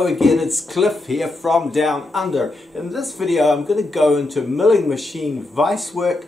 Hello again, it's Cliff here from Down Under. In this video I'm going to go into milling machine vice work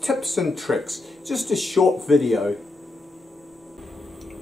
tips and tricks. Just a short video.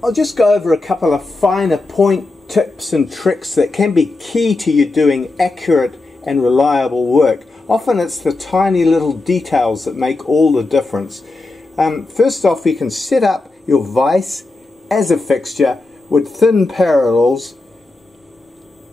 I'll just go over a couple of finer point tips and tricks that can be key to you doing accurate and reliable work. Often it's the tiny little details that make all the difference. Um, first off you can set up your vice as a fixture with thin parallels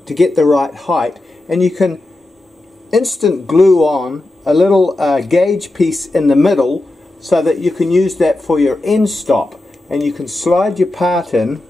to get the right height and you can instant glue on a little uh, gauge piece in the middle so that you can use that for your end stop and you can slide your part in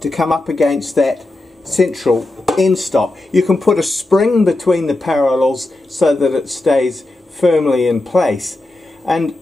to come up against that central end stop. You can put a spring between the parallels so that it stays firmly in place and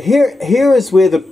here here is where the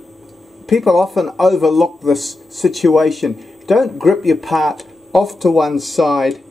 people often overlook this situation. Don't grip your part off to one side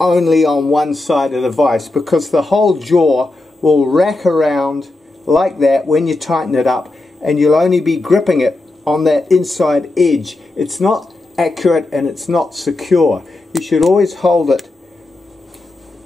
only on one side of the vise because the whole jaw will rack around like that when you tighten it up and you'll only be gripping it on that inside edge. It's not accurate and it's not secure. You should always hold it.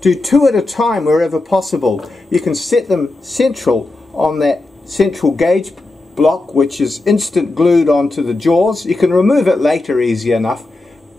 Do two at a time wherever possible. You can set them central on that central gauge block which is instant glued onto the jaws. You can remove it later easy enough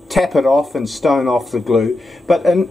tap it off and stone off the glue. But in,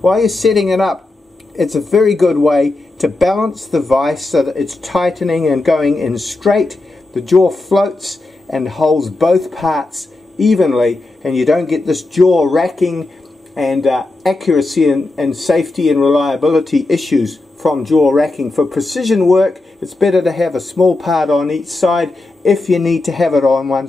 while you're setting it up, it's a very good way to balance the vise so that it's tightening and going in straight. The jaw floats and holds both parts evenly and you don't get this jaw racking and uh, accuracy and, and safety and reliability issues from jaw racking. For precision work, it's better to have a small part on each side if you need to have it on one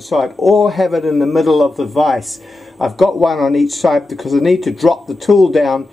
side or have it in the middle of the vise. I've got one on each side because I need to drop the tool down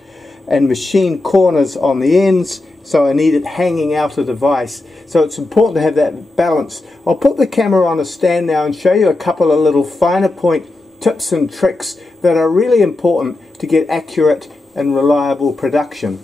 and machine corners on the ends so I need it hanging out of the vise. So it's important to have that balance. I'll put the camera on a stand now and show you a couple of little finer point tips and tricks that are really important to get accurate and reliable production.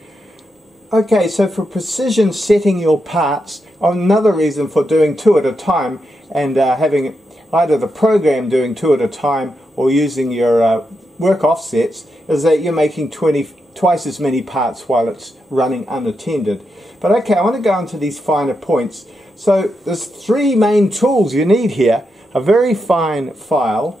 Okay so for precision setting your parts another reason for doing two at a time and uh, having either the program doing two at a time or using your uh, work offsets is that you're making 20 twice as many parts while it's running unattended. But okay, I want to go into these finer points. So there's three main tools you need here. A very fine file,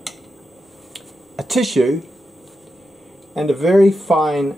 a tissue, and a very fine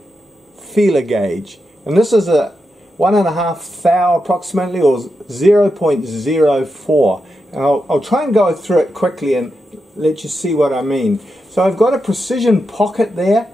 feeler gauge. And this is a one and a half thou approximately or 0.04 I'll, I'll try and go through it quickly and let you see what I mean. So I've got a precision pocket there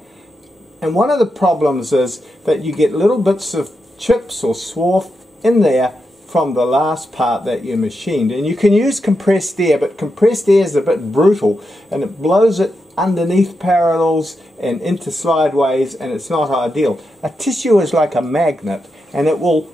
and one of the problems is that you get little bits of chips or swarf in there from the last part that you machined and you can use compressed air but compressed air is a bit brutal and it blows it underneath parallels and into slideways and it's not ideal. A tissue is like a magnet and it will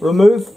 remove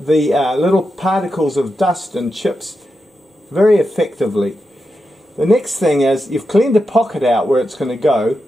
the uh, little particles of dust and chips very effectively. The next thing is you've cleaned the pocket out where it's going to go.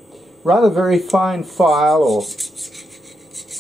A very fine file or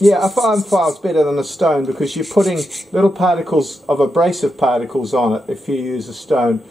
yeah, a fine file is better than a stone because you're putting little particles of abrasive particles on it if you use a stone.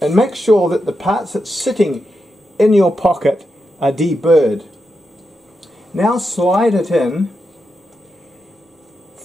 And make sure that the parts that's sitting in your pocket are deburred. Now slide it in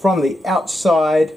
from the outside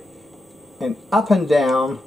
and up and down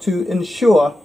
to ensure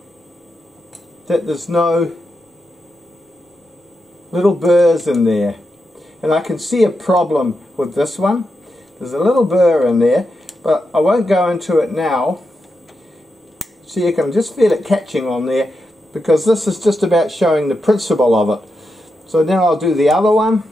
that there's no little burrs in there. And I can see a problem with this one. There's a little burr in there, but I won't go into it now. So you can just feel it catching on there because this is just about showing the principle of it. So then I'll do the other one,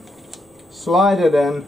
slide it in,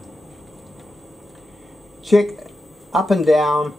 check up and down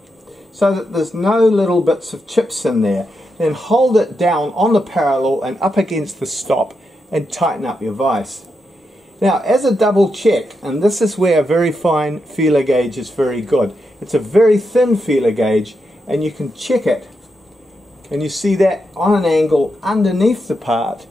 so that there's no little bits of chips in there. Then hold it down on the parallel and up against the stop and tighten up your vise. Now as a double check, and this is where a very fine feeler gauge is very good. It's a very thin feeler gauge and you can check it and you see that on an angle underneath the part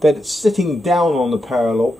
that it's sitting down on the parallel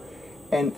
and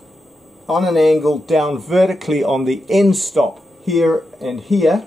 on an angle down vertically on the end stop here and here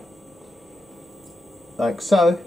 like so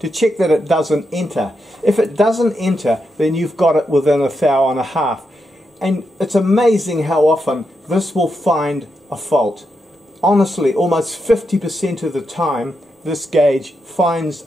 to check that it doesn't enter. If it doesn't enter, then you've got it within a thou and a half. And it's amazing how often this will find a fault. Honestly, almost 50% of the time, this gauge finds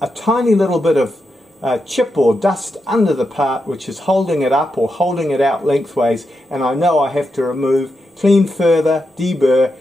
a tiny little bit of uh, chip or dust under the part which is holding it up or holding it out lengthways and I know I have to remove, clean further, deburr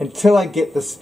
until I get this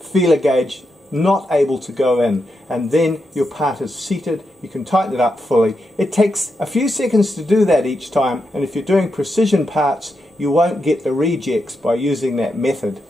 feeler gauge not able to go in. And then your part is seated. You can tighten it up fully. It takes a few seconds to do that each time. And if you're doing precision parts you won't get the rejects by using that method.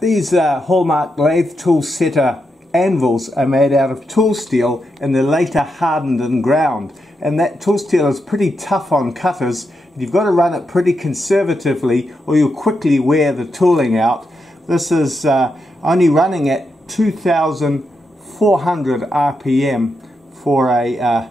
These uh, hallmark lathe tool setter anvils are made out of tool steel and they're later hardened and ground. And that tool steel is pretty tough on cutters. You've got to run it pretty conservatively or you'll quickly wear the tooling out. This is uh, only running at 2400 RPM for a uh,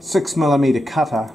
6 millimeter cutter.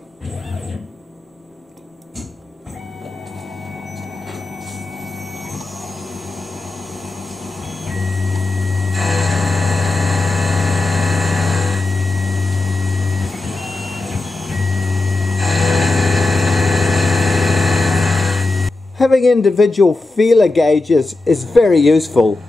Having individual feeler gauges is very useful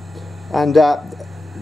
and uh,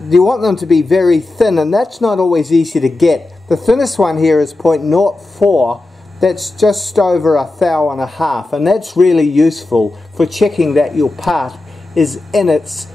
you want them to be very thin and that's not always easy to get. The thinnest one here is 0.04 that's just over a thou and a half and that's really useful for checking that your part is in its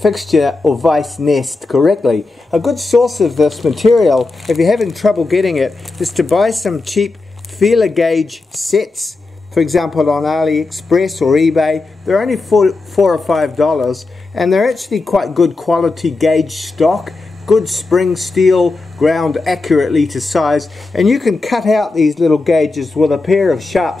fixture or vice nest correctly. A good source of this material, if you're having trouble getting it, is to buy some cheap feeler gauge sets for example on AliExpress or eBay they're only four, four or five dollars and they're actually quite good quality gauge stock good spring steel ground accurately to size and you can cut out these little gauges with a pair of sharp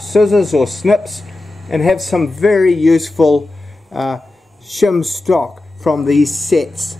scissors or snips and have some very useful uh, shim stock from these sets.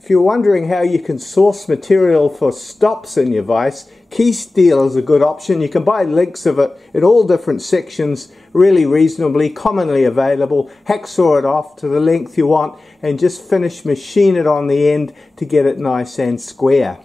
If you're wondering how you can source material for stops in your vise, Keysteel is a good option. You can buy links of it in all different sections, really reasonably, commonly available. Hacksaw it off to the length you want and just finish machine it on the end to get it nice and square.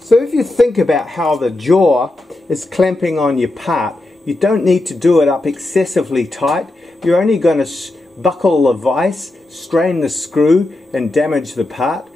So if you think about how the jaw is clamping on your part, you don't need to do it up excessively tight. You're only going to buckle the vise, strain the screw and damage the part.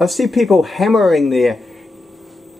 I see people hammering their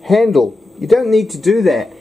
handle. You don't need to do that.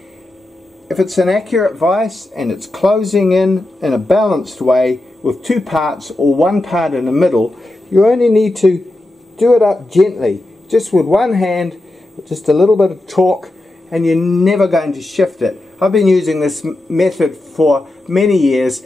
If it's an accurate vise and it's closing in in a balanced way with two parts or one part in the middle, you only need to do it up gently, just with one hand, just a little bit of torque, and you're never going to shift it. I've been using this method for many years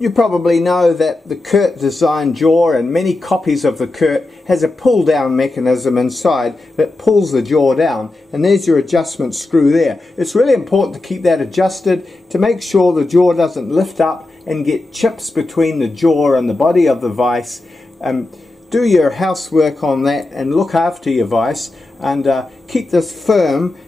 you probably know that the Kurt design jaw and many copies of the Kurt has a pull down mechanism inside that pulls the jaw down and there's your adjustment screw there. It's really important to keep that adjusted to make sure the jaw doesn't lift up and get chips between the jaw and the body of the vise. Um, do your housework on that and look after your vise and uh, keep this firm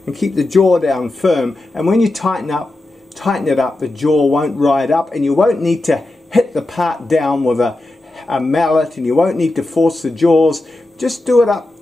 and keep the jaw down firm and when you tighten up tighten it up, the jaw won't ride up and you won't need to hit the part down with a, a mallet and you won't need to force the jaws. Just do it up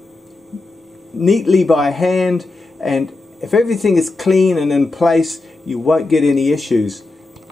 neatly by hand and if everything is clean and in place, you won't get any issues.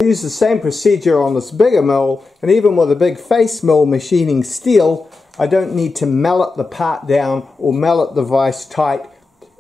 I use the same procedure on this bigger mill and even with a big face mill machining steel, I don't need to mallet the part down or mallet the vise tight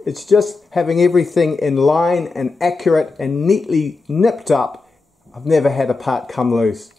it's just having everything in line and accurate and neatly nipped up. I've never had a part come loose.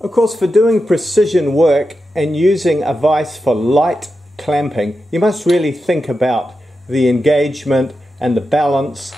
Of course, for doing precision work and using a vise for light clamping, you must really think about the engagement and the balance.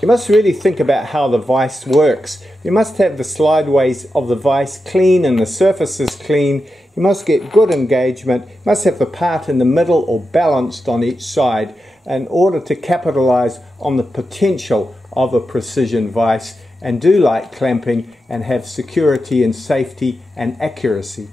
You must really think about how the vise works. You must have the slideways of the vise clean and the surfaces clean. You must get good engagement. You must have the part in the middle or balanced on each side in order to capitalize on the potential of a precision vise and do light clamping and have security and safety and accuracy.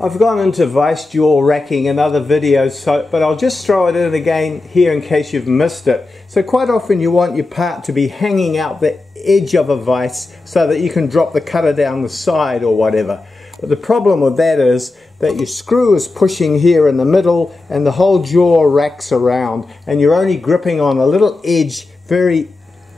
I've gone into vice jaw racking in other videos, so, but I'll just throw it in again here in case you've missed it. So quite often you want your part to be hanging out the edge of a vise so that you can drop the cutter down the side or whatever. But the problem with that is that your screw is pushing here in the middle and the whole jaw racks around and you're only gripping on a little edge very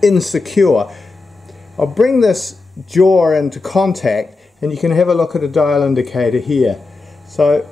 insecure. I'll bring this jaw into contact and you can have a look at a dial indicator here. So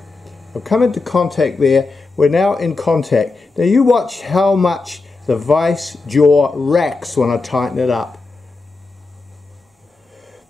I've come into contact there. We're now in contact. Now you watch how much the vice jaw racks when I tighten it up.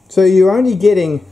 So you're only getting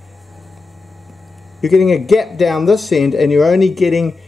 you're getting a gap down this end and you're only getting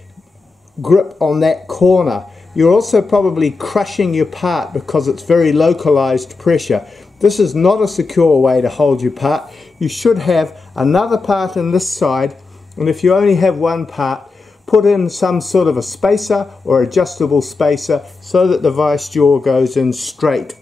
grip on that corner. You're also probably crushing your part because it's very localized pressure. This is not a secure way to hold your part. You should have another part in this side and if you only have one part put in some sort of a spacer or adjustable spacer so that the vice jaw goes in straight.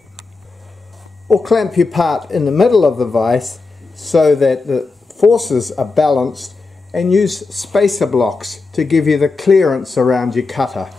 Or clamp your part in the middle of the vice so that the forces are balanced and use spacer blocks to give you the clearance around your cutter.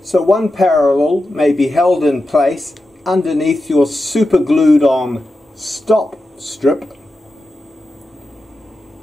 So one parallel may be held in place underneath your super glued on stop strip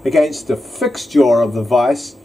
against the jaw of the vise.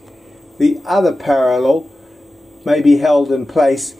The other parallel may be held in place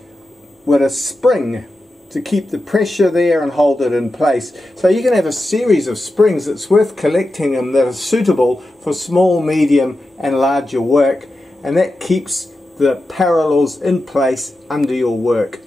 with a spring to keep the pressure there and hold it in place. So you can have a series of springs. It's worth collecting them that are suitable for small, medium and larger work and that keeps the parallels in place under your work.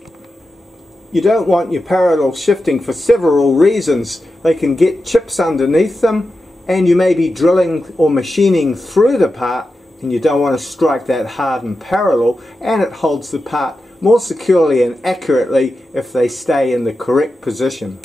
You don't want your parallels shifting for several reasons. They can get chips underneath them and you may be drilling or machining through the part and you don't want to strike that hardened parallel and it holds the part more securely and accurately if they stay in the correct position.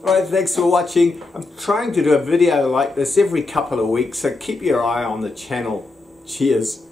Alright, thanks for watching. I'm trying to do a video like this every couple of weeks, so keep your eye on the channel. Cheers.